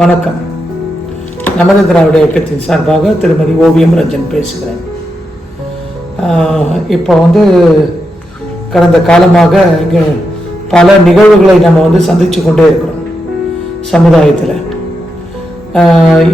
வணக்கம். நமது திராவிட இயக்கத்தின் சார்பாக திருமதி ஓவியம் ரஞ்சன் பேசுகிறேன். இப்போ வந்து கடந்த காலமாக இங்கே பல நிகழ்வுகளை நம்ம வந்து சந்தித்து கொண்டே இருக்கிறோம் சமுதாயத்தில்.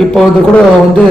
இப்போ வந்து கூட வந்து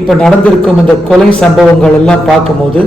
இப்போ நடந்திருக்கும் இந்த கொலை சம்பவங்கள் எல்லாம் பார்க்கும்போது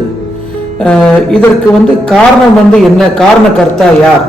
இதற்கு வந்து காரணம் வந்து என்ன? காரண கர்த்தா யார்?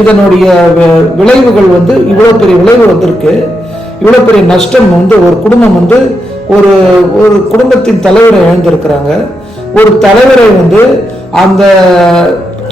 இதனுடைய விளைவுகள் வந்து இவ்வளோ பெரிய விளைவு வந்திருக்கு. இவ்வளோ பெரிய நஷ்டம் வந்து ஒரு குடும்பம் வந்து ஒரு ஒரு குடும்பத்தின் தலைவரை இழந்திருக்கிறாங்க. ஒரு தலைவரை வந்து அந்த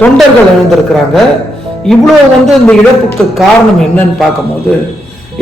தொண்டர்கள் இழந்திருக்கிறாங்க. இவ்வளோ வந்து இந்த இழப்புக்கு காரணம் என்னன்னு பார்க்கும்போது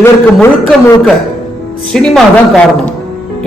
இதற்கு முழுக்க முழுக்க சினிமா தான் காரணம்.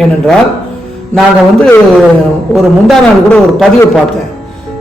ஏனென்றால் நாங்கள் வந்து ஒரு முந்தா நாள் கூட ஒரு பதிவு பார்த்தேன்.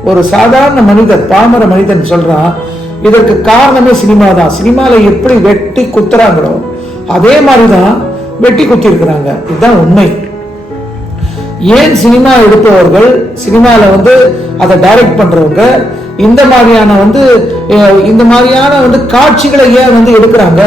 ஒரு சாதாரண மனிதர் பாமர மனிதன் சொல்கிறான் இதற்கு காரணமே சினிமா தான். சினிமாவில் எப்படி வெட்டி குத்துறாங்களோ அதே மாதிரி தான் வெட்டி குத்திருக்கிறாங்க. இதுதான் உண்மை. ஏன் சினிமா எடுப்பவர்கள் சினிமாவில் வந்து அதை டைரக்ட் பண்ணுறவங்க இந்த மாதிரியான வந்து இந்த மாதிரியான வந்து காட்சிகளை ஏன் வந்து எடுக்கிறாங்க?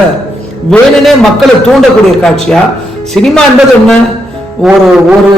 வேணுனே மக்களை தூண்டக்கூடிய காட்சியா? சினிமா என்பது என்ன? ஒரு ஒரு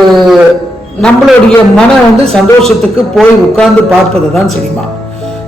நம்மளுடைய மன வந்து சந்தோஷத்துக்கு போய் உட்கார்ந்து பார்ப்பது தான் சினிமா.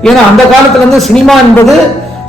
ஏன்னா அந்த காலத்துல இருந்து சினிமா என்பது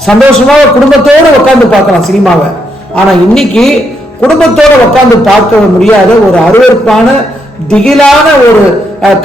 சந்தோஷமாக குடும்பத்தோடு உட்காந்து பார்க்கலாம் சினிமாவை. ஆனா இன்னைக்கு குடும்பத்தோடு உட்காந்து பார்க்க முடியாத ஒரு அருவருப்பான திகிலான ஒரு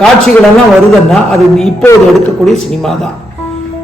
காட்சிகள் எல்லாம் வருதுன்னா அது இப்போது எடுக்கக்கூடிய சினிமா தான்.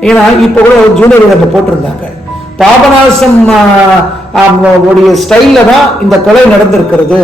ஏன்னா இப்போ கூட ஒரு ஜூனியர் அங்கே போட்டிருந்தாங்க. பாபநாசம் உடைய ஸ்டைலில் தான் இந்த கொலை நடந்திருக்கிறது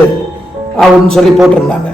அப்படின்னு சொல்லி போட்டிருந்தாங்க.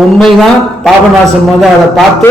உண்மைதான் பாபநாசம் வந்து அதை பார்த்து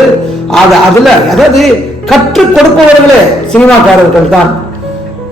அதை அதில் அதாவது கற்றுக் கொடுப்பவர்களே சினிமாக்காரர்கள் தான்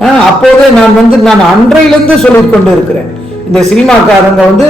ஆஹ், அப்போதே நான் வந்து நான் அன்றையிலிருந்து சொல்லிக் கொண்டு இருக்கிறேன் இந்த சினிமாக்காரங்க வந்து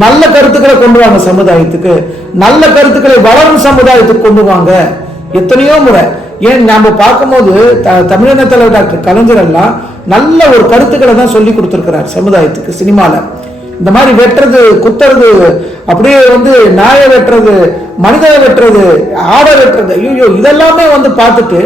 நல்ல கருத்துக்களை கொண்டு வாங்க சமுதாயத்துக்கு நல்ல கருத்துக்களை வளரும் சமுதாயத்துக்கு கொண்டு வாங்க. எத்தனையோ முறை. ஏன் நாம பார்க்கும்போது த தமிழின தலைவர் டாக்டர் கலைஞர் எல்லாம் நல்ல ஒரு கருத்துக்களை தான் சொல்லி கொடுத்துருக்கிறார் சமுதாயத்துக்கு சினிமால. இந்த மாதிரி வெட்டுறது குத்துறது அப்படியே வந்து நாயை வெட்டுறது மனிதனை வெட்டுறது ஆடை வெட்டுறது ஐயோ இதெல்லாமே வந்து பார்த்துட்டு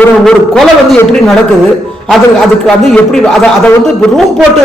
ஒரு ஒரு கொலை வந்து எப்படி நடக்குது? அது அதுக்கு வந்து எப்படி அதை அதை வந்து ரூம் போட்டு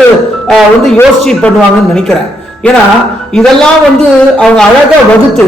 வந்து யோசிச்சு பண்ணுவாங்கன்னு நினைக்கிறேன். ஏன்னா இதெல்லாம் வந்து அவங்க அழகாக வகுத்து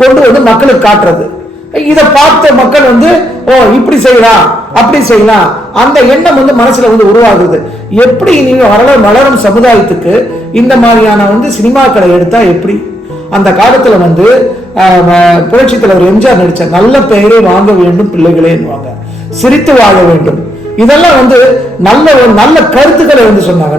கொண்டு வந்து மக்களுக்கு காட்டுறது. இதை பார்த்த மக்கள் வந்து ஓ இப்படி செய்யலாம் அப்படி செய்யலாம். அந்த எண்ணம் வந்து மனசுல வந்து உருவாகுது. எப்படி நீங்க வளர வளரும் சமுதாயத்துக்கு இந்த மாதிரியான வந்து சினிமாக்களை எடுத்தா எப்படி? அந்த காலத்துல வந்து ஆஹ், தலைவர் எம்ஜிஆர் நடிச்ச நல்ல பெயரை வாங்க வேண்டும் பிள்ளைகளேன்னுவாங்க சிரித்து வாழ வேண்டும். இதெல்லாம் வந்து நல்ல ஒரு நல்ல கருத்துக்களை வந்து சொன்னாங்க.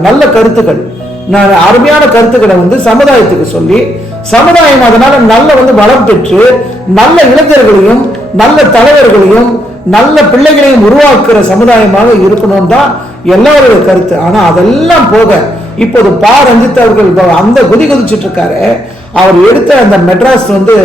நல்ல கருத்துக்கள். ந- அருமையான கருத்துக்களை வந்து சமுதாயத்துக்கு சொல்லி சமுதாயம் அதனால நல்ல வந்து வளம் பெற்று நல்ல இளைஞர்களையும் நல்ல தலைவர்களையும் நல்ல பிள்ளைகளையும் உருவாக்குற சமுதாயமாக இருக்கணும் தான் எல்லாருடைய கருத்து. ஆனா அதெல்லாம் போக இப்போது பா. ரஞ்சித் அவர்கள் அந்த குதி குதிச்சுட்டு இருக்காரு. அவர் எடுத்த அந்த மெட்ராஸ் வந்து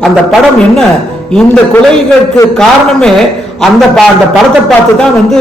அந்த படம் என்ன? இந்த கொலைகளுக்கு காரணமே அந்த பா- அந்த படத்தை பார்த்து தான் வந்து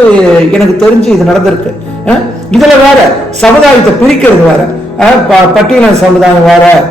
எனக்கு தெரிஞ்சு இது நடந்திருக்கு. அஹ் இதுல வேற சமுதாயத்தை பிரிக்கிறது வேற. அஹ் ப- பட்டியல சமுதாயம் வேற.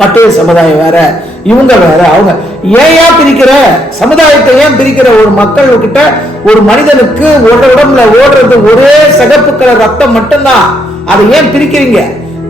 பட்டியல் சமுதாயம் வேற இவங்க வேற அவங்க ஏன் ஏன் பிரிக்கிற? சமுதாயத்தை ஏன் பிரிக்கிற? ஒரு மக்கள் கிட்ட ஒரு மனிதனுக்கு ஒரு உடம்புல ஓடுறது ஒரே சிகப்பு கலர் ரத்தம் மட்டும்தான். அதை ஏன் பிரிக்கிறீங்க?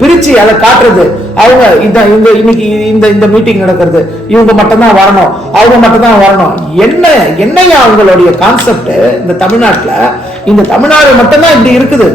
பிரிச்சு அதை காட்டுறது. அவங்க இந்த இந்த இன்னைக்கு இந்த இந்த மீட்டிங் நடக்கிறது. இவங்க மட்டும்தான் வரணும். அவங்க மட்டும்தான் வரணும். என்ன என்னையா அவங்களுடைய கான்செப்ட் இந்த தமிழ்நாட்டில் இந்த தமிழ்நாடு மட்டும்தான் இப்படி இருக்குது.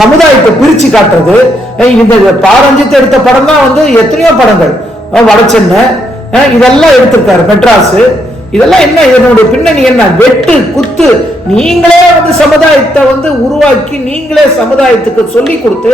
சமுதாயத்தை பிரிச்சு காட்டுறது. இந்த பாரஞ்சித்து எடுத்த படம் தான் வந்து எத்தனையோ படங்கள். வடச்சென்ன இதெல்லாம் எடுத்திருக்காரு மெட்ராஸு. இதெல்லாம் என்ன? இதனுடைய பின்னணி என்ன? வெட்டு குத்து. நீங்களே வந்து சமுதாயத்தை வந்து உருவாக்கி நீங்களே சமுதாயத்துக்கு சொல்லி கொடுத்து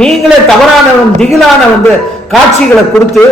நீங்களே தவறான திகிலான வந்து காட்சிகளை கொடுத்து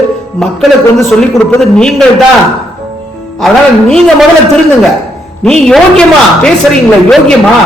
மக்களுக்கு வந்து சொல்லி கொடுப்பது நீங்கள் தான். அதனால நீங்க முதல்ல திருந்துங்க. நீ யோகியமா? பேசுறீங்களா யோகியமா?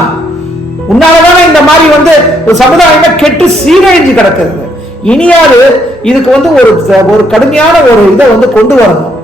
உன்னாலதானே இந்த மாதிரி வந்து ஒரு சமுதாயமே கெட்டு சீரழிஞ்சு கிடக்குது. இனியாவது இதுக்கு வந்து ஒரு ஒரு கடுமையான ஒரு இதை வந்து கொண்டு வரணும்.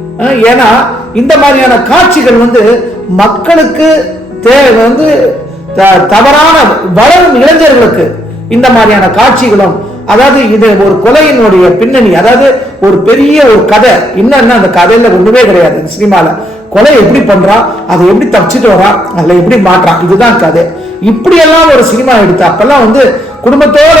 ஏன்னா இந்த மாதிரியான காட்சிகள் வந்து மக்களுக்கு தேவை வந்து த- தவறான வளரும் இளைஞர்களுக்கு இந்த மாதிரியான காட்சிகளும் அதாவது இது ஒரு கொலையினுடைய பின்னணி அதாவது ஒரு பெரிய ஒரு கதை. என்னன்னா அந்த கதையில ஒண்ணுமே கிடையாது இந்த சினிமால. கொலை எப்படி பண்றான் அதை எப்படி தப்பிச்சுட்டு வரான் அதுல எப்படி மாற்றான் இதுதான் கதை. இப்படியெல்லாம் ஒரு சினிமா எடுத்து அப்பெல்லாம் வந்து குடும்பத்தோட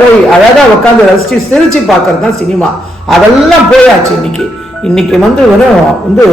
போய் அழகா உட்காந்து ரசிச்சு சிரிச்சு பார்க்கறது தான் சினிமா. அதெல்லாம் போயாச்சு இன்னைக்கு. இன்னைக்கு வந்து வெறும் வந்து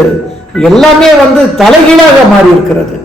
எல்லாமே வந்து தலைகீழாக மாறி இருக்கிறது.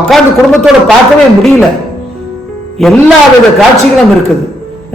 உட்காந்து குடும்பத்தோட பார்க்கவே முடியல. எல்லா வித காட்சிகளும் இருக்குது.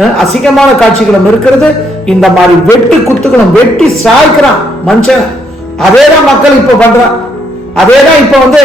அசிங்கமான காட்சிகளும் இருக்கிறது. இந்த மாதிரி வெட்டி குத்துக்களும் வெட்டி சாய்க்கிறான் மனுஷன். அதே தான் மக்கள் இப்ப பண்றான் அதே தான் இப்ப வந்து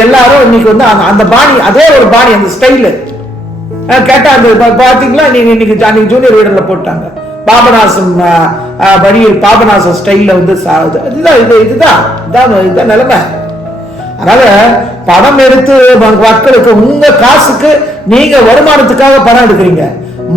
எல்லாரும் இன்னைக்கு வந்து அந்த- அந்த பாணி அதே ஒரு பாணி அந்த ஸ்டைலு கேட்டா அந்த பா- பாத்தீங்களா? நீங்க இன்னைக்கு அன்னைக்கு ஜூனியர் வீடர்ல போட்டாங்க. பாபநாசம் வழியில் பாபநாசம் ஸ்டைல்ல வந்து இதுதான் இது இதுதான் இதான் இதுதான் நிலைமை. அதனால பணம் எடுத்து மக்களுக்கு உங்க காசுக்கு நீங்க வருமானத்துக்காக பணம் எடுக்கிறீங்க.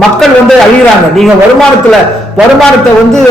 மக்கள் வந்து அழிகிறாங்க நீங்க வருமானத்துல வருமானத்தை வந்து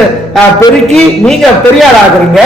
பெருக்கி நீங்க பெரியார் ஆகுறீங்க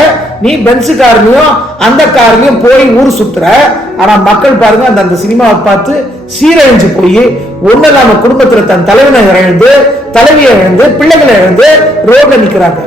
நீ பென்ஸ் கார்லயும் அந்த கார்லயும் போய் ஊர் சுத்துற. ஆனா மக்கள் பாருங்க அந்த அந்த சினிமாவை பார்த்து சீரழிஞ்சு போய் ஒண்ணு இல்லாம குடும்பத்துல தன் தலைவனை இழந்து தலைவியை இழந்து பிள்ளைகளை இழந்து ரோட்ல நிக்கிறாங்க.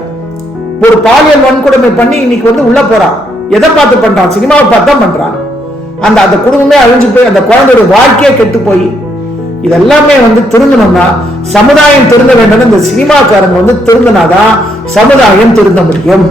ஒரு பாலியல் வன்கொடுமை பண்ணி இன்னைக்கு வந்து உள்ள போறான். எதை பார்த்து பண்றான்? சினிமாவை பார்த்து தான் பண்றான். அந்த அந்த குடும்பமே அழிஞ்சு போய் அந்த குழந்தையோட வாழ்க்கையே கெட்டு போய். இதெல்லாமே வந்து திருந்தணும்னா சமுதாயம் திருந்த வேண்டும் இந்த சினிமாக்காரங்க வந்து திருந்தினாதான் சமுதாயம் திருந்த முடியும்.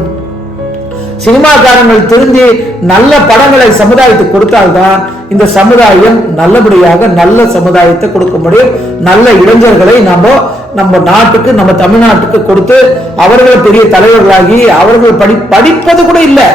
சினிமாக்காரங்கள் திருந்தி நல்ல படங்களை சமுதாயத்துக்கு கொடுத்தால்தான் இந்த சமுதாயம் நல்லபடியாக நல்ல சமுதாயத்தை கொடுக்க முடியும். நல்ல இளைஞர்களை நம்ம நம்ம நாட்டுக்கு நம்ம தமிழ்நாட்டுக்கு கொடுத்து அவர்கள் பெரிய தலைவர்களாகி அவர்கள் படி படிப்பது கூட இல்லை.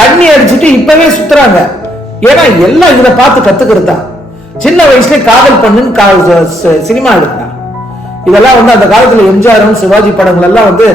தண்ணி அடிச்சுட்டு இப்பவே சுத்துறாங்க. ஏன்னா எல்லாம் இதை பார்த்து கத்துக்கிறது தான் சின்ன வயசுல காதல் பண்ணுன்னு கா- சினிமா எடுத்தான் இதெல்லாம் வந்து அந்த காலத்துல எம்ஜிஆரும் சிவாஜி படங்கள் எல்லாம் வந்து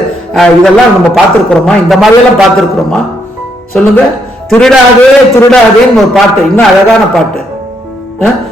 இதெல்லாம் நம்ம பார்த்துருக்குறோமா? இந்த மாதிரி எல்லாம் பார்த்திருக்கிறோமா? சொல்லுங்க. திருடாதே திருடாதேன்னு ஒரு பாட்டு இன்னும் அழகான பாட்டு.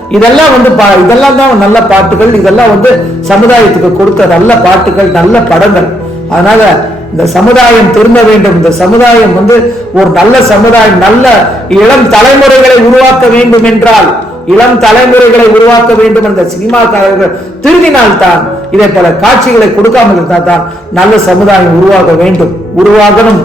இதெல்லாம் வந்து பா- இதெல்லாம் தான் நல்ல பாட்டுகள். இதெல்லாம் வந்து சமுதாயத்துக்கு கொடுத்த நல்ல பாட்டுகள் நல்ல படங்கள். அதனால இந்த சமுதாயம் திரும்ப வேண்டும். இந்த சமுதாயம் வந்து ஒரு நல்ல சமுதாயம் நல்ல இளம் தலைமுறைகளை உருவாக்க வேண்டும் என்றால் இளம் தலைமுறைகளை உருவாக்க வேண்டும் என்ற சினிமாக்காரர்கள் திருதினால்தான் இதை பல காட்சிகளை கொடுக்காமல் இருந்தால் தான் நல்ல சமுதாயம் உருவாக வேண்டும். உருவாகணும்.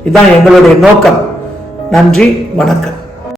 இதுதான் எங்களுடைய நோக்கம். நன்றி வணக்கம்.